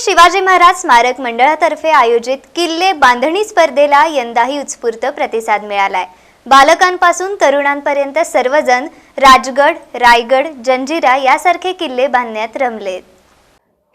शिवाजी महाराज स्मारक मंडळातर्फे आयोजित किल्ले बांधणी स्पर्धेला यंदाही उत्स्फूर्त प्रतिसाद मिळालाय. बालकांपासून तरुणांपर्यंत सर्वजण राजगड रायगड जंजिरा यासारखे किल्ले बांधण्यात रमलेत.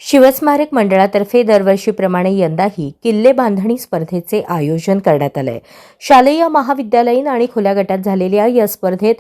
शिवस्मारक मंडळातर्फे दरवर्षीप्रमाणे यंदाही किल्ले बांधणी स्पर्धेचे आयोजन करण्यात आलंय. शालेय महाविद्यालयीन आणि खुल्या गटात झालेल्या या स्पर्धेत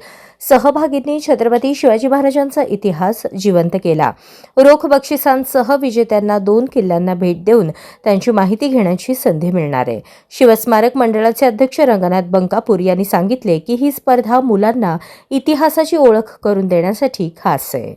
सहभागींनी छत्रपती शिवाजी महाराजांचा इतिहास जिवंत केला. रोख बक्षिसांसह विजेत्यांना दोन किल्ल्यांना भेट देऊन त्यांची माहिती घेण्याची संधी मिळणार आहे. शिवस्मारक मंडळाचे अध्यक्ष रंगनाथ बंकापूर यांनी सांगितले की ही स्पर्धा मुलांना इतिहासाची ओळख करून देण्यासाठी खास आहे.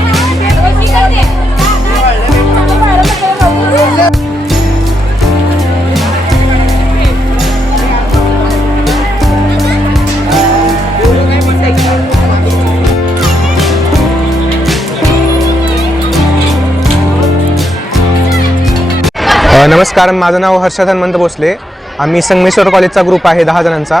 नमस्कार माझं नाव हर्षद हनुमंत भोसले. आम्ही संगमेश्वर कॉलेजचा ग्रुप आहे दहा जणांचा.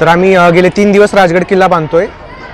तर आम्ही गेले तीन दिवस राजगड किल्ला बांधतोय.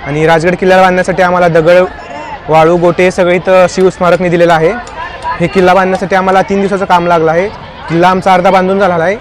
आणि राजगड किल्ला बांधण्यासाठी आम्हाला दगड वाळू गोटे सगळे इथं शिवस्मारकने दिलेलं आहे. हे किल्ला बांधण्यासाठी आम्हाला तीन दिवसाचं काम लागलं आहे. किल्ला आमचा अर्धा बांधून झालेला आहे.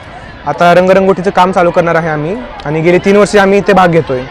आता रंगरंगोटीचं काम चालू करणार आहे आम्ही. आणि गेली तीन वर्षे आम्ही इथे भाग घेतोय.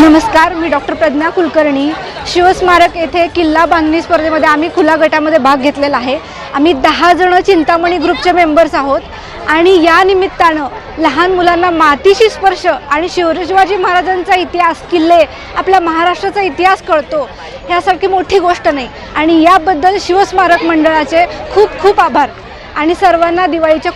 नमस्कार मी डॉक्टर प्रज्ञा कुलकर्णी. शिवस्मारक येथे किल्ला बांधणी स्पर्धेमध्ये आम्ही खुला गटामध्ये भाग घेतलेला आहे. आम्ही दहा जण चिंतामणी ग्रुपचे मेंबर्स आहोत. आणि या निमित्तानं लहान मुलांना मातीशी स्पर्श आणि शिव शिवाजी महाराजांचा इतिहास किल्ले आपल्या महाराष्ट्राचा इतिहास कळतो ह्यासारखी मोठी गोष्ट नाही. आणि याबद्दल शिवस्मारक मंडळाचे खूप खूप आभार. आणि सर्वांना दिवाळीच्या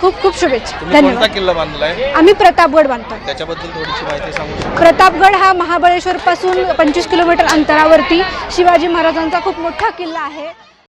खूप खूप शुभेच्छा. धन्यवाद. आम्ही प्रतापगड बांधतो. त्याच्याबद्दल थोडीशी माहिती सांगू शकता? प्रतापगड हा महाबळेश्वरपासून पंचवीस किलोमीटर अंतरावरती शिवाजी महाराजांचा खूप मोठा किल्ला आहे.